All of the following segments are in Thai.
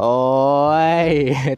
โอ้ย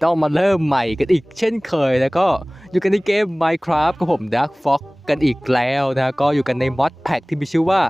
ต้องมาเริ่มใหม่กันอีกเช่นเคยแล้วก็อยู่กันในเกม Minecraft กับผม Dark Fox กันอีกแล้วนะก็อยู่กันในมอดแพ็กที่มีชื่อว่า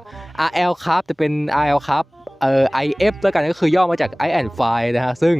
RL ครับแต่เป็น RL ครับเอ่อ IF แล้วกันก็คือย่อมาจาก I and File นะฮะ ซึ่ง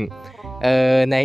เอ่อใน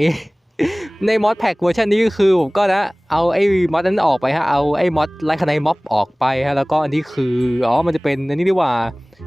ในมอดแพ็กเวอร์ชันนี้ก็คือผมก็นะเอาไอ้มอดนั้นออกไปฮะเอาไอ้มอดไลค์คานม็อบออกไปฮะแล้วก็อันนี้คืออ๋อมันจะเป็นอันนี้ดีกว่า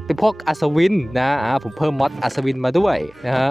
เป็นพวกอัศวินนะอ่าผมเพิ่มมอดอัศวินมาด้วยนะฮะ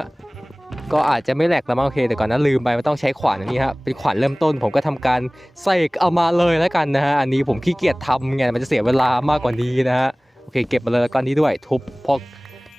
ก็อาจจะไม่แหลกแล้วมั้งโอเคแต่ก่อนนั้นลืมไปมันต้องใช้ขวานอันนี้ฮะเป็นขวานเริ่มต้น ผมก็ทำการเสกเอามาเลยแล้วกันนะฮะอันนี้ผมขี้เกียจทำไงมันจะเสียเวลามากกว่านี้นะฮะโอเคเก็บมาเลยแล้วก็อันนี้ด้วย ทุบพก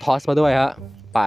ทอสมาด้วยฮะไป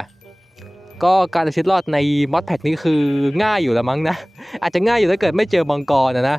ก็การเอาชีวิตรอดในมอดแพ็กนี้คือง่ายอยู่แล้วมั้งนะ อาจจะง่ายอยู่ถ้าเกิดไม่เจอมังกรนะนะ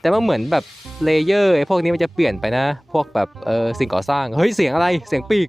แต่ว่าเหมือนแบบเลเยอร์ไอ้พวกนี้มันจะเปลี่ยนไปนะ พวกแบบเออสิ่งก่อสร้าง เฮ้ยเสียงอะไรเสียงปีก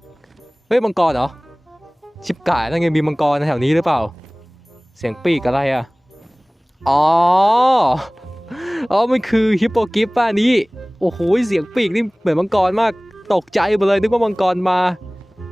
เฮ้ยมังกรเหรอ ชิบกายแล้วไงมีมังกรแถวนี้หรือเปล่า เสียงปีกอะไรอะ อ๋อ อ๋อ มันคือฮิปโปกิฟป้านี้ โอ้โห เสียงปีกนี่เหมือนมังกรมาก ตกใจไปเลยนึกว่ามังกรมา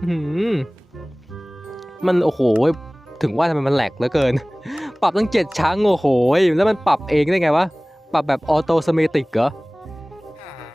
อื้อหืมมันโอ้โห ถึงว่าทำไมมันแหลกเหลือเกิน ปรับตั้งเจ็ดช้างโอ้โห แล้วมันปรับเองได้ไงวะ ปรับแบบออโตสเมติกเหรอ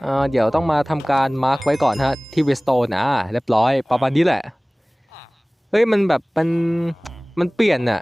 อเดี๋ยวต้องมาทำการมาร์คไว้ก่อนฮะที่เวสโตนอะเรียบร้อย ประมาณนี้แหละ ฮ้ยมันแบบมันมันเปลี่ยนอะ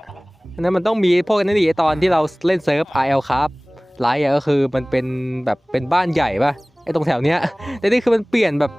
อันนั้นมันต้องมีพวกนั้นดิไอตอนที่เราเล่นเซิร์ฟ RL ครับไลท์อะก็คือมันเป็นแบบเป็นบ้านใหญ่ป่ะไอตรงแถวเนี้ยแต่นี่คือมันเปลี่ยนแบบ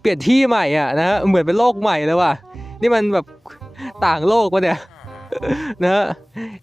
เปลี่ยนที่ใหม่อะนะฮะเหมือนเป็นโลกใหม่เลยว่ะนี่มันแบบต่างโลกปะเนี่ยนะฮะ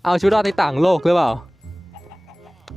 เอาชีวิตรอดในต่างโลกหรือเปล่า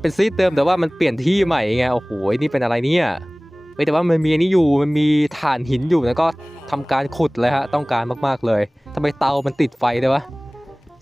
เป็นซีดเดิมแต่ว่ามันเปลี่ยนที่ใหม่ไงโอ้โหนี่เป็นอะไรเนี่ย เฮ้ยแต่ว่ามันมีอันนี้อยู่มันมีถ่านหินอยู่แล้วก็ทำการขุดเลยฮะต้องการมากๆเลยทำไมเตามันติดไฟได้วะ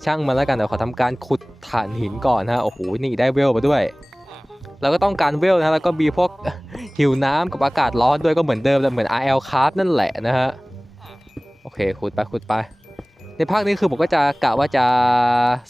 ช่างมันแล้วกันเดี๋ยวขอทำการขุดถ่านหินก่อนฮะโอ้โหนี่ได้เวลมาด้วยเราก็ต้องการเวลนะแล้วก็มีพวกหิวน้ำกับอากาศร้อนด้วยก็เหมือนเดิมแต่เหมือน RL Craft นั่นแหละนะฮะโอเคขุดไปขุดไป ในภาคนี้คือผมก็จะกะว่าจะ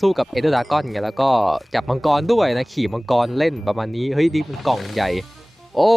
สู้กับเอเดอร์ดากอนไงแล้วก็จับมังกรด้วยนะขี่มังกรเล่นประมาณนี้เฮ้ยนี่มันกล่องใหญ่ โอ้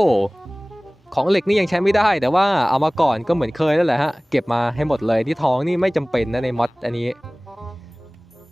ของเหล็กนี่ยังใช้ไม่ได้ แต่ว่าเอามาก่อนก็เหมือนเคยนั่นแหละฮะเก็บมาให้หมดเลยที่ท้องนี่ไม่จำเป็นนะในมอดอันนี้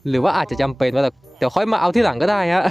หรือว่าอาจจะจำเป็นว่าแต่เดี๋ยวค่อยมาเอาที่หลังก็ได้ฮะ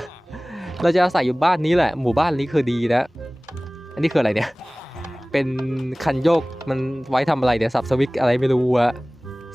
เราจะอาศัยอยู่บ้านนี้แหละ หมู่บ้านนี้คือดีนะอันนี้คืออะไรเนี่ย เป็นคันโยกมันไว้ทำอะไรเดี๋ยวสับสวิตอะไรไม่รู้อะ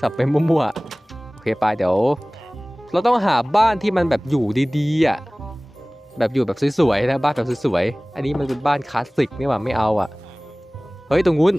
สับไปมั่วๆโอเคไปเดี๋ยว เราต้องหาบ้านที่มันแบบอยู่ดีๆอะแบบอยู่แบบสวยๆนะบ้านแบบสวยๆ อันนี้มันเป็นบ้านคลาสสิกนี่หว่าไม่เอาอะ ฮ้ยตรงนู้น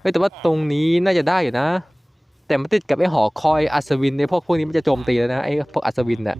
เฮ้ยแต่ว่าตรงนี้น่าจะได้อยู่นะ แต่มันติดกับไอ้หอคอยอัศวินในพวกพวกนี้มันจะโจมตีแล้วนะไอ้พวกอัศวินน่ะ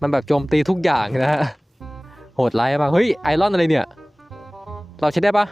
มันแบบโจมตีทุกอย่างนะฮะโหดร้ายมากเฮ้ยไอรอนอะไรเนี่ย เราใช้ได้ปะ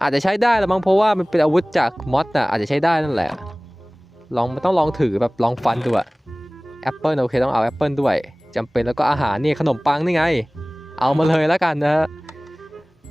อาจจะใช้ได้แล้วมั้งเพราะว่ามันเป็นอาวุธจากมอสน่ะอาจจะใช้ได้นั่นแหละลองมันต้องลองถือแบบลองฟันดูอะแอปเปิลโอเคต้องเอาแอปเปิลด้วยจำเป็นแล้วก็อาหารนี่ขนมปังนี่ไง เอามาเลยแล้วกันนะฮะ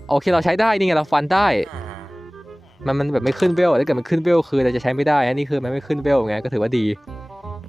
โอเคเราใช้ได้นี่ไงเราฟันได้ มันมันแบบไม่ขึ้นเวลอะถ้าเกิดมันขึ้นเวลคือเราจะใช้ไม่ได้อันนี้คือมันไม่ขึ้นเวลไงก็ถือว่าดี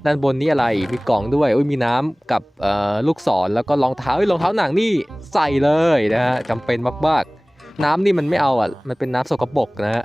ด้านบนนี่อะไรมีกล่องด้วยอุ้ยมีน้ำกับเอ่อลูกศรแล้วก็รองเท้าเฮ้ยรองเท้าหนังนี่ใส่เลยนะฮะจำเป็นมากๆ น้ำนี่มันไม่เอาอะมันเป็นน้ำสกปรกนะฮะ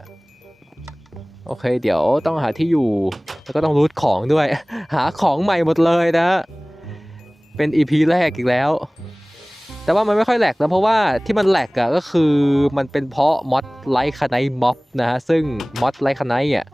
โอเค เดี๋ยวต้องหาที่อยู่แล้วก็ต้องรูทของด้วย หาของใหม่หมดเลยนะฮะเป็น EP แรกอีกแล้ว แต่ว่ามันไม่ค่อยแหลกนะเพราะว่าที่มันแหลกอะก็คือมันเป็นเพราะมอดไลท์คานายม็อบนะฮะซึ่งมอดไลท์คานายอะ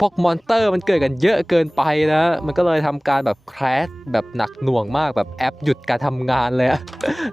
พวกมอนสเตอร์มันเกิดกันเยอะเกินไปนะมันก็เลยทำการแบบแครชแบบหนักหน่วงมากแบบแอปหยุดการทำงานเลย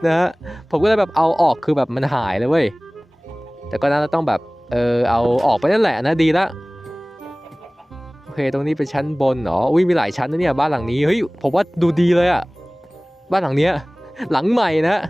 นะฮะผมก็เลยแบบเอาออกคือแบบมันหายเลยเว้ยแต่ก็น่าจะต้องแบบเออเอาออกไปนั่นแหละนะดีละโอเคตรงนี้เป็นชั้นบนเหรออุ้ยมีหลายชั้นนะเนี่ยบ้านหลังนี้เฮ้ยผมว่าดูดีเลยอะบ้านหลังเนี้ย หลังใหม่นะ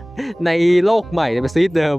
ในโลกใหม่เนี่ยเป็นซีดเดิม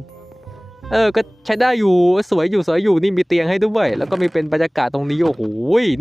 เออ ก็ใช้ได้อยู่สวยอยู่สวยอยู่นี่มีเตียงให้ด้วย แล้วก็มีเป็นบรรยากาศตรงนี้โอ้โห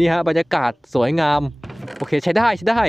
นี่ฮะบรรยากาศสวยงาม โอเคใช้ได้ใช้ได้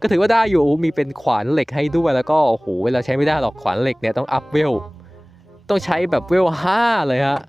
ก็ถือว่าได้อยู่มีเป็นขวานเหล็กให้ด้วยแล้วก็โอ้โหเวลาใช้ไม่ได้หรอกขวานเหล็กเนี่ยต้องอัพเวลต้องใช้แบบเวลห้าเลยฮะ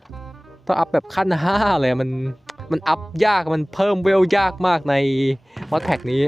ต้องอัพแบบขั้นห้าเลยมันมันอัพยากมันเพิ่มเวลยากมากในมอดแพ็กนี้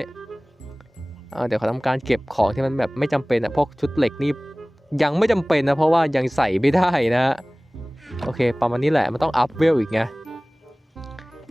เดี๋ยวขอทำการเก็บของที่มันแบบไม่จำเป็นอะพวกชุดเหล็กนี่ยังไม่จำเป็นนะเพราะว่ายังใส่ไม่ได้นะโอเค ประมาณนี้แหละมันต้องอัพเวลอีกไง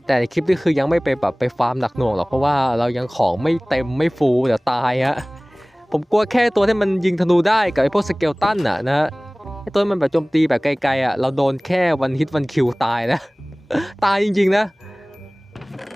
แต่ในคลิปนี้คือยังไม่ไปแบบไปฟาร์มหนักหน่วงหรอกเพราะว่าเรายังของไม่เต็มไม่ฟูเดี๋ยวตายฮะผมกลัวแค่ตัวที่มันยิงธนูได้กับไอ้พวกสเกลตันอะนะฮะไอ้ตัวมันแบบโจมตีแบบไกลๆอะเราโดนแค่วันฮิตวันคิวตายนะตายจริงๆนะ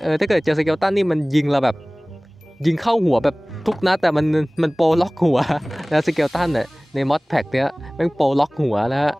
เออถ้าเกิดเจอสเกลตันนี่มันยิงเราแบบยิงเข้าหัวแบบ ทุกนัดแต่มันมันโปล็อกหัวนะสเกลตันเนี่ยในมอดแพ็กเนี้ยแม่งโปล็อกหัวนะฮะ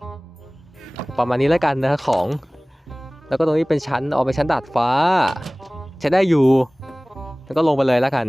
ประมาณนี้แล้วกันนะของ แล้วก็ตรงนี้เป็นชั้นออกไปชั้นดาดฟ้า ใช้ได้อยู่ แล้วก็ลงไปเลยแล้วกัน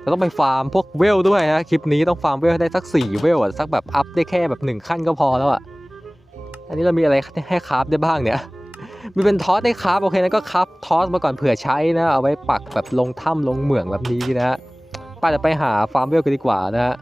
เราต้องไปฟาร์มพวกเวลด้วยนะคลิปนี้ต้องฟาร์มเวลให้ได้สัก4เวลอะสักแบบอัพได้แค่แบบ1ขั้นก็พอแล้วอะอันนี้เรามีอะไรให้คราฟได้บ้างเนี่ยมีเป็นทอสได้คราฟโอเคนะก็คราฟทอสมาก่อนเผื่อใช้นะเอาไว้ปักแบบลงถ้ำลงเหมืองแบบนี้นะ ป้าจะไปหาฟาร์มเวลกันดีกว่านะฮะ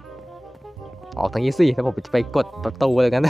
ออกทางนี้สิแล้วผมจะไปกดประตูเลยกัน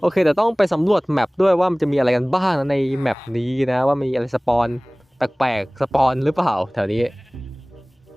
โอเค แต่ต้องไปสำรวจแมปด้วยว่ามันจะมีอะไรกันบ้างนะในแมปนี้นะ ว่ามีอะไรสปอนแปลกๆสปอนหรือเปล่าแถวนี้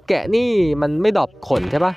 แกะนี่มันไม่ดรอปขนใช่ปะ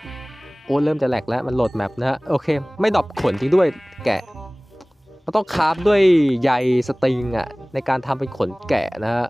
โอ้เริ่มจะแหลกแล้วมันโหลดแมปนะฮะโอเค ไม่ดรอปขนจริงด้วยแกะมันต้องคราฟด้วยใยสตริงอะในการทำเป็นขนแกะนะฮะ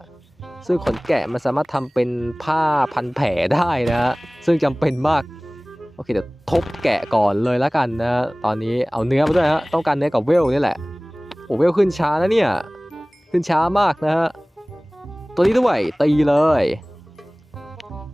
ซึ่งขนแกะมันสามารถทำเป็นผ้าพันแผลได้นะฮะซึ่งจำเป็นมากโอเคเดี๋ยวทบแกะก่อนเลยแล้วกันนะตอนนี้เอาเนื้อมาด้วยฮะต้องการเนื้อกับเวลนี่แหละโอ้เวลขึ้นช้านะเนี่ยขึ้นช้ามากนะฮะตัวนี้ด้วยตีเลย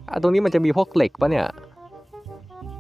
อะตรงนี้มันจะมีพวกเหล็กปะเนี่ย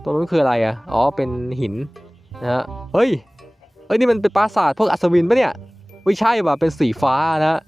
ตรงนู้นคืออะไรอะอ๋อเป็นหินนะฮะเฮ้ยเฮ้ยนี่มันเป็นปราสาทพวกอัศวินปะเนี่ยไม่ใช่ว่ะเป็นสีฟ้านะ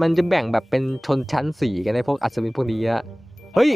มันจะแบ่งแบบเป็นชนชั้นสีกันในพวกอัศวินพวกนี้อะเฮ้ย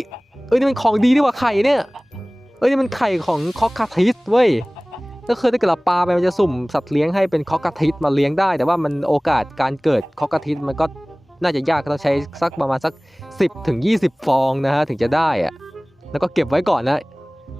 เอ้ยนี่มันของดีดีกว่าไข่เนี่ย เอ้ยนี่มันไข่ของคอกคาทิสเว้ย ก็คือถ้าเกิดเราปาไปมันจะสุ่มสัตว์เลี้ยงให้เป็นคอกคาทิสมาเลี้ยงได้ แต่ว่ามันโอกาสการเกิดคอกคาทิสมันก็น่าจะยากต้องใช้สักประมาณสัก 10ถึง20 ฟองนะฮะถึงจะได้อะแล้วก็เก็บไว้ก่อนนะ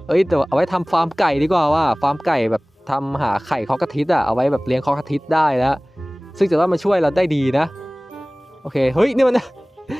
เอ้ยแต่เอาไว้ทำฟาร์มไก่ดีกว่าว่าฟาร์มไก่แบบทำหาไข่คอกคาทิสอะเอาไว้แบบเลี้ยงคอกคาทิสได้นะซึ่งจะว่ามันช่วยเราได้ดีนะ โอเค เฮ้ย นี่มัน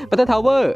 บัตเตอร์ทาวเวอร์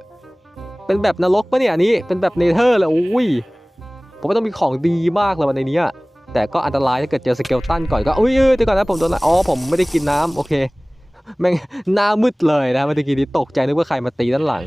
เป็นแบบนรกปะเนี่ยนี้ เป็นแบบเนเธอร์เลยอุ้ย ผมว่าต้องมีของดีมากเลยวันในนี้แต่ก็อันตรายถ้าเกิดเจอสเกลตันก่อนก็อุ้ยเดี๋ยวก่อนนะผมโดนอ๋อผมไม่ได้กินน้ำโอเค แม่งหน้ามืดเลยนะเมื่อกี้นี้ตกใจนึกว่าใครมาตีด้านหลัง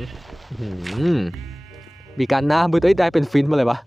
มีการหน้ามืดเอ้ยได้เป็นฟินมาเลยวะ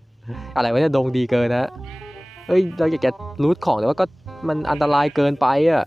อะไรวะเนี่ยดงดีเกินนะเอ้ยเราอยากจะรูทของแต่ว่าก็มันอันตรายเกินไปอะ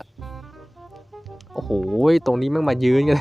โอ้โหตรงนี้แม่งมายืนกัน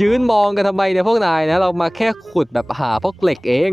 ยืนมองกันทำไมเนี่ยพวกนายนะ เรามาแค่ขุดแบบหาพวกเหล็กเอง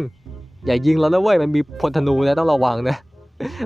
อย่ายิงเรานะเว้ยมันมีพลธนูนะต้องระวังนะ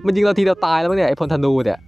มันยิงเราทีเราตายแล้วมั้งเนี่ยไอ้พลธนูเนี่ย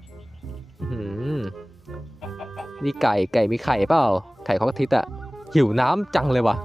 นี่ไก่ไก่มีไข่เปล่าไข่ของอาทิตย์อะหิวน้ำจังเลยวะ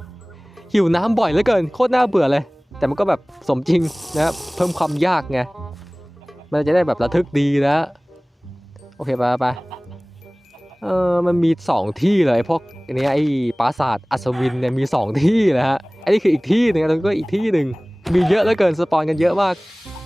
หิวน้ำบ่อยเหลือเกินโคตรน่าเบื่อเลย แต่มันก็แบบสมจริงนะเพิ่มความยากไงมันจะได้แบบระทึกดีนะ โอเคไปไป เออมันมีสองที่เลยพวกอันเนี้ยไอ้ปราสาทอัศวินเนี่ยมีสองที่นะฮะอันนี้คืออีกที่หนึงแล้วก็อีกที่หนึ่งมีเยอะเหลือเกินสปอนกันเยอะมาก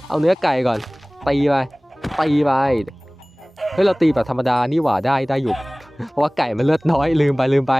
เอาเนื้อไก่ก่อนตีไปตีไปเฮ้ยเราตีแบบธรรมดานี่หว่าได้ได้อยู่ เพราะว่าไก่มันเลือดน้อยลืมไปลืมไป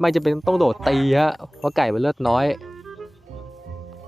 ไม่จะเป็นต้องโดดตีฮะเพราะไก่มันเลือดน้อย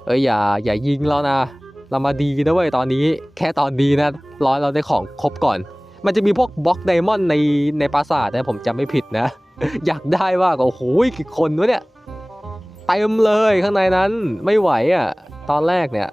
เอ้ยอย่าอย่ายิงเรานะ เรามาดีนะเว้ยตอนนี้ แค่ตอนนี้นะร้อยเราได้ของครบก่อน มันจะมีพวกบล็อกไดมอนด์ในในปราสาทนะผมจำไม่ผิดนะ อยากได้ว่าก็โอ้โหกี่คนวะเนี่ยเต็มเลยข้างในนั้นไม่ไหวอะ ตอนแรกเนี่ย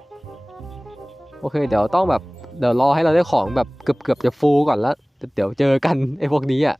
โอเค เดี๋ยวต้องแบบเดี๋ยวรอให้เราได้ของแบบเกือบเกือบจะฟูก่อนแล้วเดี๋ยวเจอกันไอ้พวกนี้อะ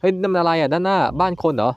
เฮ้ยนั่นมันอะไรอะด้านหน้าบ้านคนเหรอ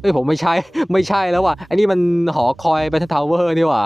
เฮ้ยผมไม่ใช่ไม่ใช่แล้วว่ะไอันนี้มันหอคอยแบททาวเวอร์นี่ว่ะ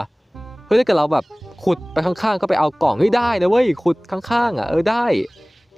เฮ้ยถ้าเกิดเราแบบขุดไปข้างๆ ก็ไปเอากล่องเฮ้ยได้นะเว้ยขุดข้างๆอะเออได้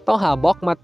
ต้องหาบล็อกมา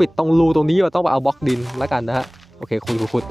ปิดตรงรูตรงนี้ว่าต้องไปเอาบล็อกดินแล้วกันนะฮะโอเคขุดขุดขุด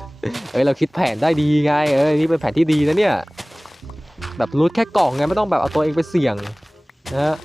เอ้ยเราคิดแผนได้ดีไงเอ้ยนี่เป็นแผนที่ดีนะเนี่ยแบบรูทแค่กล่องไงไม่ต้องแบบเอาตัวเองไปเสี่ยงนะฮะ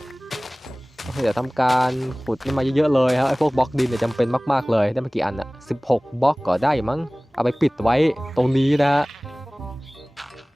เดี๋ยวทำการขุดนี่มาเยอะๆเลยครับไอ้พวกบล็อกดินเนี่ยจำเป็นมากๆเลยได้มากี่อันอะ16บล็อกก็ได้มั้งเอาไปปิดไว้ตรงนี้นะฮะ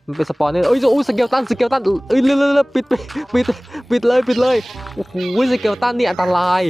มันเป็นสปอนเนอร์เอ้ยโอ้ยสเกลตันสเกลตันเอ้ยเร็วๆๆปิดปิดปิดปิดเลยปิดเลยโอ้โหสเกลตันนี่อันตราย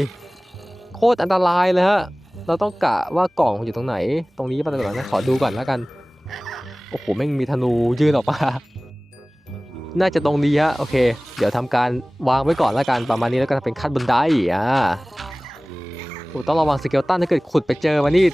โคตรอันตรายเลยฮะ เราต้องกะว่ากล่องอยู่ตรงไหน ตรงนี้ป่ะตรงไหนะขอดูก่อนแล้วกัน โอ้โหแม่งมีธนูยื่นออกมา น่าจะตรงนี้ฮะ โอเค เดี๋ยวทำการวางไว้ก่อนแล้วกัน ประมาณนี้แล้วก็เป็นขั้นบันไดอ่าโอ้ต้องระวังสเกลตันถ้าเกิดขุดไปเจอมานี่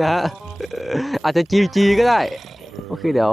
นะฮะ อาจจะ GG ก็ได้ โอเคเดี๋ยว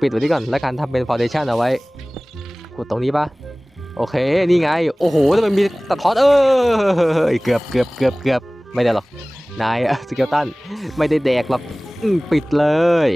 ปิดไว้ที่ก่อนแล้วกันทำเป็น foundation เอาไว้กดตรงนี้ปะ โอเค นี่ไง โอ้โหแต่มันมีตัดทอดเออเกือบเกือบเกือบเกือบไม่ได้หรอก นายอะสเกลตัน ไม่ได้แดกหรอกปิดเลย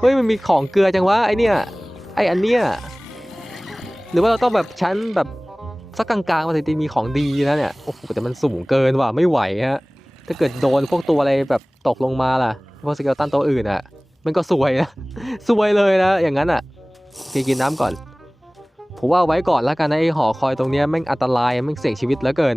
เฮ้ย มันมีของเกลือจังวะ ไอเนี่ย ไออันเนี้ย หรือว่าเราต้องแบบชั้นแบบสักกลางๆมันถึงจะมีของดีนะเนี่ย โอ้โห แต่มันสูงเกินว่ะ ไม่ไหวฮะ ถ้าเกิดโดนพวกตัวอะไรแบบตกลงมาล่ะ พวกสเกลตันตัวอื่นอะ มันก็สวยนะ สวยเลยนะ อย่างนั้นอะกินน้ำก่อน ผมว่าไว้ก่อนแล้วกันนะไอหอคอยตรงเนี้ยแม่งอันตรายแม่งเสี่ยงชีวิตเหลือเกิน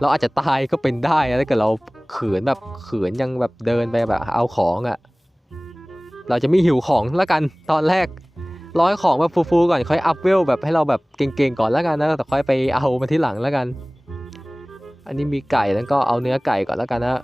เราอาจจะตายก็เป็นได้ถ้าเกิดเราขืนแบบขืนยังแบบเดินไปแบบเอาของอะ เราจะไม่หิวของแล้วกันตอนแรกร้อยของแบบฟูๆก่อนค่อยอัพเวลแบบให้เราแบบเก่งๆก่อนแล้วกันนะแต่ค่อยไปเอามาที่หลังแล้วกัน อันนี้มีไก่แล้วก็เอาเนื้อไก่ก่อนแล้วกันนะ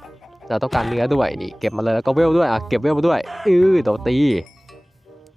เราต้องการเนื้อด้วยนี่เก็บมาเลยแล้วก็เวลด้วยอะเก็บเวลมาด้วยอือโดนตี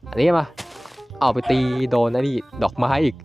อันนี้มา เอาไปตีโดนนะนี่ดอกไม้อีก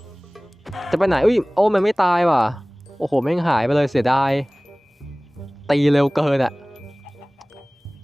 จะไปไหนอุ้ยโอ้มันไม่ตายว่ะ โอ้โหแม่งหายไปเลยเสียดาย ตีเร็วเกินอะ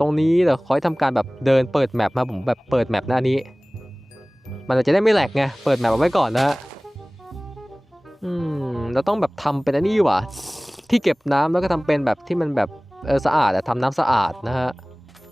ตรงนี้เดี๋ยวคอยทำการแบบเดินเปิดแมปมาผมแบบเปิดแมปหน้านี้ มันจะได้ไม่แหลกไงเปิดแมปเอาไว้ก่อนนะฮะอืมเราต้องแบบทำเป็นอันนี้ว่ะ ที่เก็บน้ำแล้วก็ทำเป็นแบบที่มันแบบเออสะอาดอะทำน้ำสะอาดนะฮะ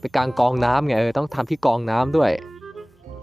ไปกลางกองน้ำไงเออต้องทำที่กองน้ำด้วย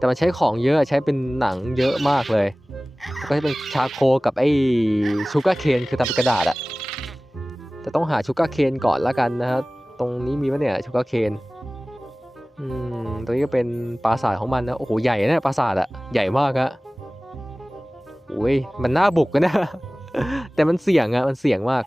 แต่มันใช้ของเยอะใช้เป็นหนังเยอะมากเลยแล้วก็จะเป็นชาโคกับไอ้ชูการ์เคนคือทำเป็นกระดาษอะแต่ต้องหาชูการ์เคนก่อนละกันนะฮะตรงนี้มีปะเนี่ยชูการ์เคนอืมตรงนี้ก็เป็นปราสาทของมันนะโอ้โหใหญ่นะปราสาทอะใหญ่มากอะโอ้ยมันน่าบุกกันนะแต่มันเสี่ยงอะมันเสี่ยงมาก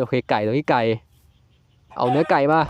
โอเคไก่ตรงนี้ไก่ เอาเนื้อไก่มา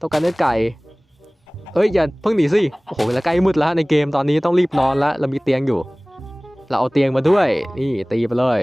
ต้องการเนื้อไก่ เอ้ยอย่าเพิ่งหนีสิโอ้โหเวลาใกล้มืดแล้วในเกมตอนนี้ต้องรีบนอนแล้วเรามีเตียงอยู่ เราเอาเตียงมาด้วย นี่ตีไปเลย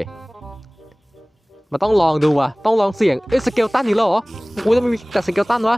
มันต้องลองดูว่ะ ต้องลองเสี่ยง เอ้ยสเกลตันอีกแล้วเหรอโอ้โหทำไมมีแต่สเกลตันวะ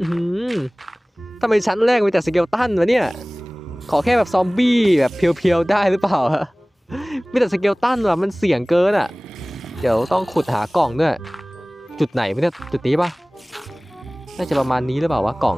อือหือทำไมชั้นแรกมีแต่สเกลตันวะเนี่ย ขอแค่แบบซอมบี้แบบเพียวๆได้หรือเปล่าฮะมีแต่สเกลตันว่ะ มันเสี่ยงเกินอะ เดี๋ยวต้องขุดหากล่องด้วย จุดไหนไม่เนี่ยจุดนี้ปะน่าจะประมาณนี้หรือเปล่าวะกล่อง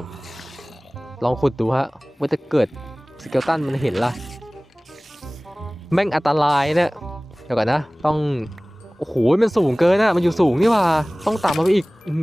ลองขุดดูฮะว่าจะเกิดสเกลตันมันเห็นล่ะ แม่งอันตรายเนี่ยเดี๋ยวก่อนนะ ต้อง โอ้โห มันสูงเกินอะมันอยู่สูงนี่ว่า ต้องต่ำมาไปอีกอื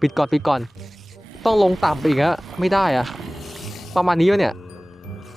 ปิดก่อนปิดก่อน ต้องลงต่ำไปอีกฮะไม่ได้อะประมาณนี้วะเนี่ย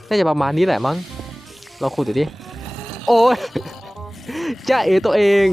น่าจะประมาณนี้แหละมั้งเราขุดดูดิโอ้ยจ้าเอตัวเอง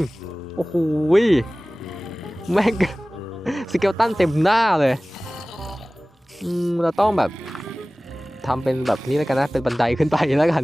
โอ้โหยแม่งสเกลตันเต็มหน้าเลย อืมเราต้องแบบทำเป็นแบบนี้แล้วกันนะ เป็นบันไดขึ้นไปแล้วกัน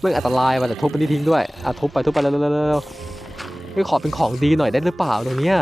เมื่ออันตรายมันแต่ทุบไปนี่ทิ้งด้วยอะทุบไปทุบไปเร็วๆๆไม่ขอเป็นของดีหน่อยได้หรือเปล่าตรงเนี้ย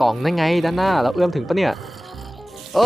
กล่องนั่นไงด้านหน้าเราเอื้อมถึงปะเนี่ยเอ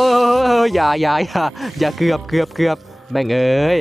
ออย่าอย่าอย่าอย่าเกือบเกือบเกือบแม่งเอ้ย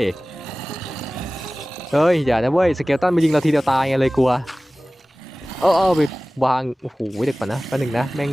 เฮ้ยอย่านะเว้ยสเกลตันมายิงเราทีเดียวตายไงเลยกลัวเออเออไปวางโอ้โหเด็กป่ะนะแป๊บหนึงนะแม่ง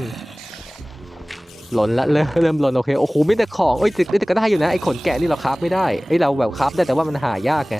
หล่นละเริ่มเริ่มหล่นโอเคโอ้โหไม่แต่ของเอ้ยแต่แต่ก็ได้อยู่นะไอ้ขนแกะนี่เราคราฟไม่ได้ไอ้เราแบบคราฟได้แต่ว่ามันหายากไง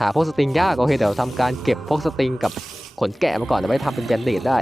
หาพวกสตริงยากโอเคเดี๋ยวทำการเก็บพวกสตริงกับขนแกะมาก่อนเดี๋ยวไว้ทำเป็นแบนเดดได้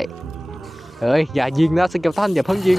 เฮ้ยอย่ายิงนะสเกลตันอย่าเพิ่งยิง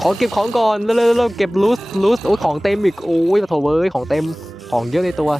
ขอเก็บของก่อนเร็วๆเร็วๆเก็บลูสลูสโอ้ยของเต็มอีกโอ้ยปะโถเว้ยของเต็มของเยอะในตัว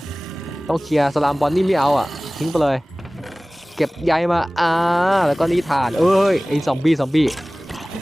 ต้องเคลียร์สลามบอลนี่ไม่เอาอะทิ้งไปเลย เก็บใยมาอ่าแล้วก็นี่ฐานเอ้ยไอ้ซอมบี้ซอมบี้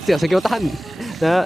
เสียบสเกลตัน นะ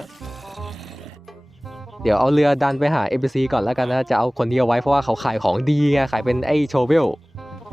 เดี๋ยวเอาเรือดันไปหา NPC ก่อนแล้วกันนะ จะเอาคนนี้เอาไว้เพราะว่าเขาขายของดีไงขายเป็นไอ้โชเวล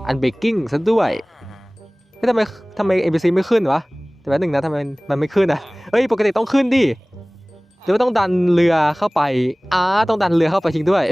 อันเบกกิ้งซะด้วยเฮ้ยทำไมทำไม NPC ไม่ขึ้นวะแต่แป๊บหนึงนะทำไมมันไม่ขึ้นอะเฮ้ยปกติต้องขึ้นดิหรือว่าต้องดันเรือเข้าไปอ่าต้องดันเรือเข้าไปทิ้งด้วย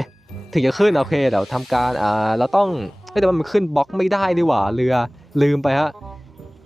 ถึงจะขึ้นโอเคเดี๋ยวทำการอ่าเราต้องเฮ้ยแต่มันขึ้นบล็อกไม่ได้นี่หว่าเรือลืมไปฮะ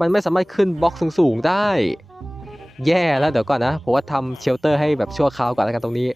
มันไม่สามารถขึ้นบล็อกสูงๆได้ แย่แล้วเดี๋ยวก่อนนะผมว่าทำเชลเตอร์ให้แบบชั่วคราวก่อนแล้วกันตรงนี้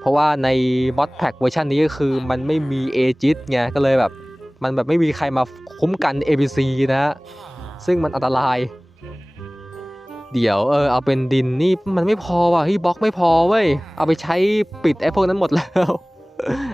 เพราะว่าในมอดแพ็กเวอร์ชันนี้ก็คือมันไม่มีเอจิตไงก็เลยแบบ มันแบบไม่มีใครมาคุ้มกัน ABC นะฮะซึ่งมันอันตราย เดี๋ยวเออเอาเป็นดินนี่มันไม่พอว่ะเฮ้ยบล็อกไม่พอเว้ยเอาไปใช้ปิดไอ้พวกนั้นหมดแล้ว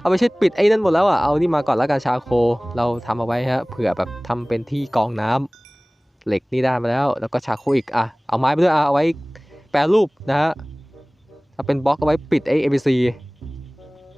เอาไปใช้ปิดไอ้นั่นหมดแล้วอะเอานี่มาก่อนแล้วกันชาโค เราทำเอาไว้ฮะเผื่อแบบทำเป็นที่กองน้ำ เหล็กนี่ได้มาแล้ว แล้วก็ชาโคอีกอะเอาไม้ไปด้วยอะเอาไว้แปรรูปนะฮะเอาเป็นบล็อกเอาไว้ปิดไอ้ ABC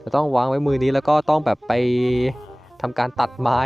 จะต้องวางไว้มือนี้แล้วก็ต้องแบบไปทำการตัดไม้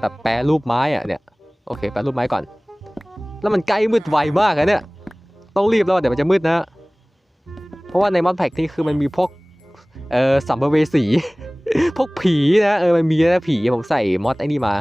แบบแปรรูปไม้อะเนี่ยโอเคแปรรูปไม้ก่อน แล้วมันใกล้มืดไวมากอะเนี่ยต้องรีบแล้วเดี๋ยวมันจะมืดนะเพราะว่าในมอดแพ็กนี่คือมันมีพวกเออสัมภเวสี พวกผีนะเออมันมีนะผีผมใส่มอดไอ้นี่มา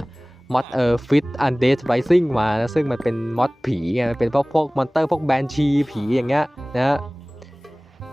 มอดเอ่อฟิตอันเดสไรซิ่งมานะซึ่งมันเป็นมอดผีไงมันเป็นพวกพวกมอนเตอร์พวกแบนชีผีอย่างเงี้ยนะ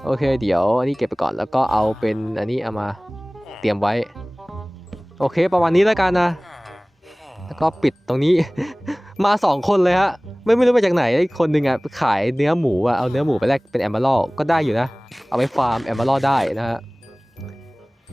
โอเคเดี๋ยวอันนี้เก็บไปก่อนแล้วก็เอาเป็นอันนี้เอามาเตรียมไว้ โอเคประมาณนี้แล้วกันนะ แล้วก็ปิดตรงนี้ มาสองคนเลยฮะไม่ไม่รู้มาจากไหนคนหนึ่งอะขายเนื้อหมูอะเอาเนื้อหมูไปแลกเป็นแอมเบอร์ก็ได้อยู่นะ เอาไปฟาร์มแอมเบอร์ได้นะฮะ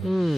อืม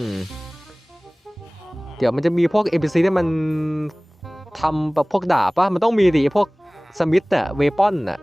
เดี๋ยวมันจะมีพวก NPC ที่มันทำแบบพวกดาบปะมันต้องมีดิพวกสมิธอะเวปอนอะ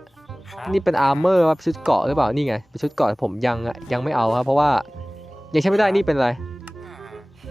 นี่เป็นอาร์เมอร์ว่าชุดเกราะหรือเปล่า นี่ไงเป็นชุดเกราะผมยังอะยังไม่เอาครับ เพราะว่ายังใช้ไม่ได้นี่เป็นอะไร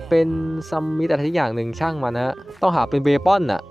เป็นซัมมิธอะไรทุกอย่างหนึ่งช่างมันนะต้องหาเป็นเวปอนอะ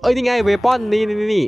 เอ้ยนี่ไงเวปอนนี่นี่นี่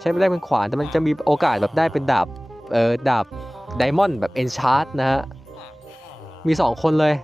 ใช้ไม่ได้เป็นขวานแต่มันจะมีโอกาสแบบได้เป็นดาบเออดาบไดมอนด์แบบเอนชาร์ดนะฮะมีสองคนเลย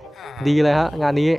ดีเลยฮะงานนี้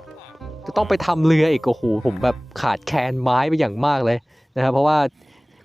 จะต้องไปทำเรืออีกโอ้โหผมแบบขาดแคลนไม้ไปอย่างมากเลยนะครับเพราะว่า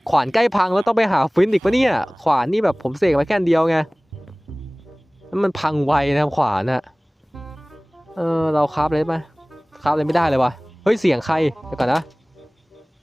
ขวานใกล้พังแล้วต้องไปหาฟินอีกปะเนี่ยขวานนี่แบบผมเสกมาแค่อันเดียวไงแล้วมันพังไวนะครับขวานอะเออเราคราฟเลยไหมคราฟเลยไม่ได้เลยวะเฮ้ยเสียงใครเดี๋ยวก่อนนะ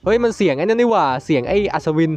เฮ้ยมันเสียงไอ้นั่นนี่หว่าเสียงไอ้อัศวิน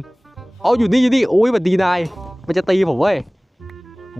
เอาอยู่นี่อยู่นี่โอ้ยมันดีนายมันจะตีผมเว้ย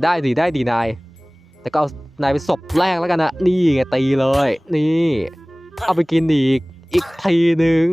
ได้ดีได้ดีนายแต่ก็เอานายเป็นศพแรกแล้วกันนะนี่ไงตีเลย นี่ เอาไปกินอีก อีกทีหนึ่ง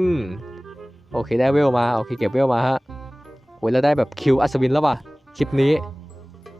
โอเคได้เวลมา โอเคเก็บเวลมาฮะโอ้ยแล้วได้แบบคิวอัศวินแล้วว่ะ คลิปนี้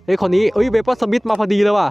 เฮ้ยคนนี้เอ้ยเวเปอร์สมิธมาพอดีเลยว่ะ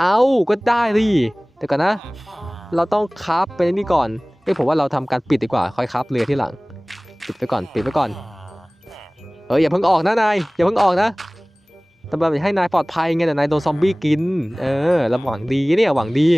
เอาก็ได้ดิแต่ก่อนนะ เราต้องคราไปนี่ก่อนเอ้ยผมว่าเราทำการปิดดีกว่า ค่อยคราเรือที่หลัง ปิดไปก่อน ปิดไปก่อน เอออย่าเพิ่งออกนะนาย อย่าเพิ่งออกนะแต่แบบให้นายปลอดภัยไงแต่นายโดนซอมบี้กิน เออเราหวังดีเนี่ยหวังดี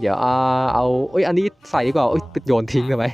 เดี๋ยวเอาเอาเอ้ยอันนี้ใส่ดีกว่าเอ้ยโยนทิ้งเลยไหม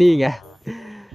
นี่ไง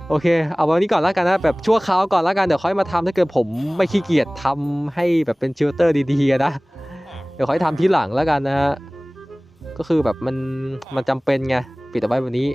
โอเค เอาวันนี้ก่อนแล้วกันนะแบบชั่วคราวก่อนแล้วกันเดี๋ยวค่อยมาทำถ้าเกิดผมไม่ขี้เกียจทำให้แบบเป็นเชลเตอร์ดีๆนะเดี๋ยวค่อยทำทีหลังแล้วกันนะฮะก็คือแบบมันมันจำเป็นไงปิดเอาไว้วันนี้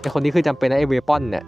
ไอคนนี้คือจำเป็นนะไอเวปอนเนี่ย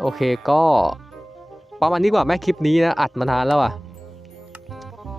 โอเคก็ประมาณนี้กว่าแม่คลิปนี้นะอัดมานานแล้วอะ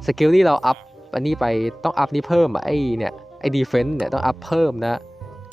สกิลนี่เราอัพอันนี้ไปต้องอัพนี่เพิ่มอะไอเนี่ยไอ้ดีเฟนต์เนี่ยต้องอัพเพิ่มนะ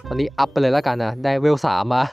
ตอนนี้อัพไปเลยแล้วกันนะ ได้เวลสามมา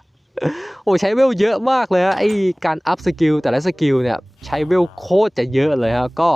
โอ้ใช้เวลเยอะมากเลยฮะไอการอัพสกิลแต่ละสกิลเนี่ยใช้เวลโคตรจะเยอะเลยฮะก็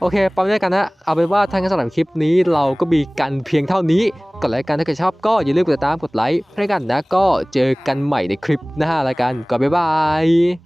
โอเคประมาณนี้กันนะเอาเป็นว่าท่านสำหรับคลิปนี้เราก็มีกันเพียงเท่านี้กดไลค์กันถ้าเกิดชอบก็อย่าลืมกดติดตามกดไลค์ให้กันนะ ก็เจอกันใหม่ในคลิปหน้าละกันก็บ๊ายบาย